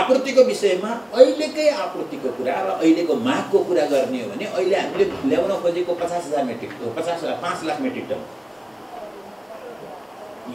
आपूर्तिको विषयमा अहिलेकै आपूर्तिको कुरा र अहिलेको मागको कुरा गर्ने हो भने अहिले हामीले ल्याउन खोजेको पचास हजार मेट्रिक पचास पाँच लाख मेट्रिक टन।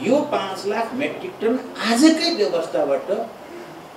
यो पाँच लाख मेट्रिक टन आजकै व्यवस्थाबाट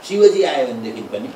शिवजी आयो भनेदेखि पनि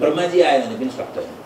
ब्रह्माजी आयो भने पनि सक्दैन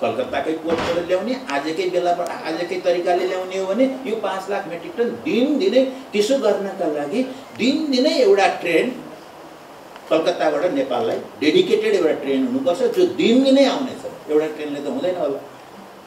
कलकत्ताकै पोर्टबाट ल्याउने आजकै बेलाबाट आजकै तरिकाले ल्याउने हो भने यो पाँच लाख मेट्रिक टन दिनदिनै त्यसो गर्नका लागि दिनदिनै एउटा ट्रेन कलकत्ताबाट नेपाललाई डेडिकेटेड एउटा ट्रेन हुनुपर्छ जो दिनदिनै आउनेछ एउटा ट्रेनले त हुँदैन होला।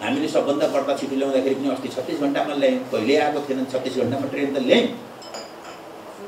हामीले सबभन्दा बढ्ता छिटो ल्याउँदाखेरि पनि अस्ति छत्तिस घन्टामा ल्यायौँ कहिले आएको थिएन छत्तिस घन्टामा ट्रेन त ल्यायौँ।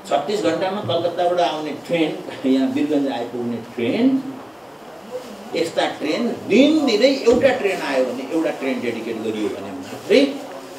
छत्तिस घन्टामा कलकत्ताबाट आउने ट्रेन यहाँ वीरगञ्ज आइपुग्ने ट्रेन यस्ता ट्रेन दिनदिनै एउटा ट्रेन आयो भने एउटा ट्रेन डेडिकेट गरियो भने मात्रै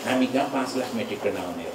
हामी कहाँ पाँच लाख मेट्रिक टन आउने हो।